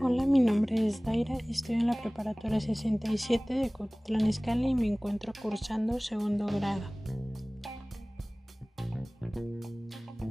Mayra, estudio en la preparatoria 67 de Cotitlán Izcalli y me encuentro cursando segundo grado.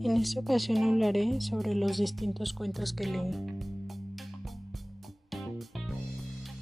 En esta ocasión hablaré sobre los distintos cuentos que leí.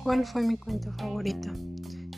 ¿Cuál fue mi cuento favorito?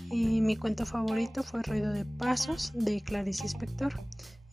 Mi cuento favorito fue Ruido de Pasos de Clarice Spector.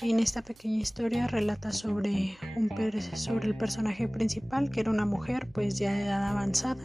En esta pequeña historia relata sobre, un sobre el personaje principal, que era una mujer, pues ya de edad avanzada.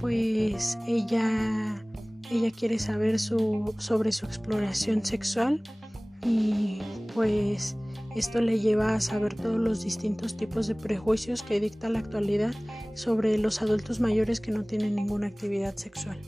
Pues ella, ella quiere saber su, sobre su exploración sexual y pues esto le lleva a saber todos los distintos tipos de prejuicios que dicta la actualidad sobre los adultos mayores que no tienen ninguna actividad sexual.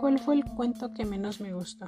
¿Cuál fue el cuento que menos me gustó?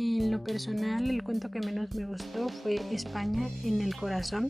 En lo personal, el cuento que menos me gustó fue España en el corazón,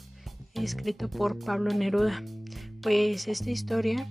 escrito por Pablo Neruda. Pues esta historia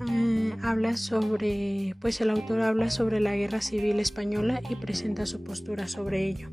ah, habla sobre, pues el autor habla sobre la guerra civil española y presenta su postura sobre ello.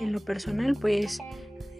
En lo personal, pues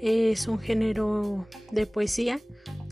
es un género de poesía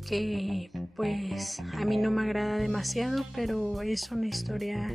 que pues a mí no me agrada demasiado, pero es una historia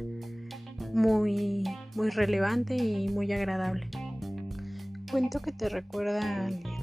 muy, muy relevante y muy agradable. Cuento que te recuerda a alguien.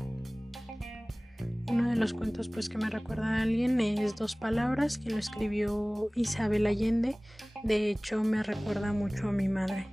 Uno de los cuentos pues que me recuerda a alguien es Dos Palabras que lo escribió Isabel Allende. De hecho me recuerda mucho a mi madre.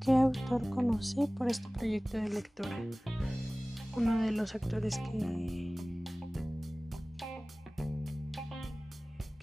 ¿Qué autor conocí por este proyecto de lectura? Uno de los actores que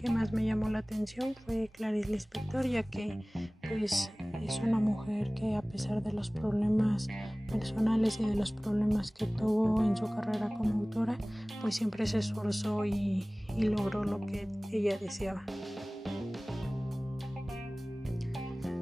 que más me llamó la atención fue Clarice Lispector, ya que pues es una mujer que a pesar de los problemas personales y de los problemas que tuvo en su carrera como autora, pues siempre se esforzó y, logró lo que ella deseaba.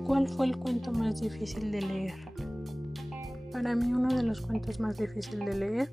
¿Cuál fue el cuento más difícil de leer? Para mí uno de los cuentos más difíciles de leer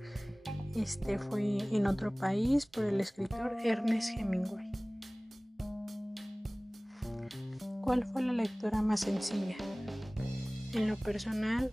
este fue En otro país por el escritor Ernest Hemingway. ¿Cuál fue la lectura más sencilla? En lo personal,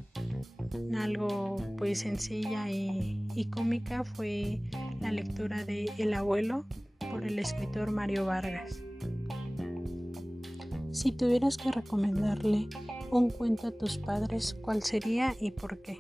algo pues sencilla y, cómica fue la lectura de El abuelo por el escritor Mario Vargas. Si tuvieras que recomendarle un cuento a tus padres, ¿cuál sería y por qué?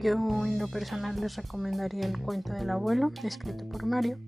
Yo en lo personal les recomendaría el cuento del abuelo, escrito por Mario,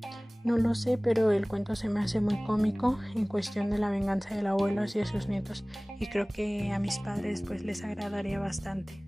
no lo sé, pero el cuento se me hace muy cómico en cuestión de la venganza del abuelo hacia sus nietos y creo que a mis padres pues les agradaría bastante.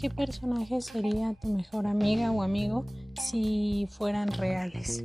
¿Qué personaje sería tu mejor amiga o amigo si fueran reales?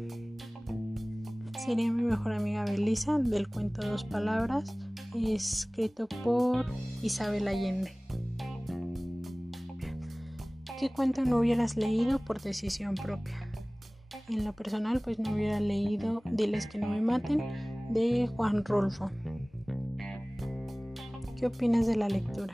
Sería mi mejor amiga Belisa del cuento Dos Palabras, escrito por Isabel Allende. ¿Qué cuento no hubieras leído por decisión propia? en lo personal pues no hubiera leído Diles que no me maten de Juan Rolfo. ¿Qué opinas de la lectura?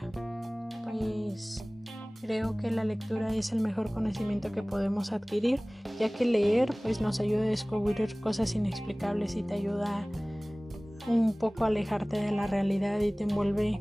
Pues creo que la lectura es el mejor conocimiento que podemos adquirir, ya que leer pues nos ayuda a descubrir cosas inexplicables y te ayuda un poco a alejarte de la realidad y te envuelve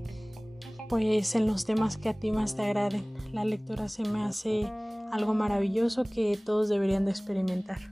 pues en los temas que a ti más te agraden. La lectura se me hace algo maravilloso que todos deberían de experimentar.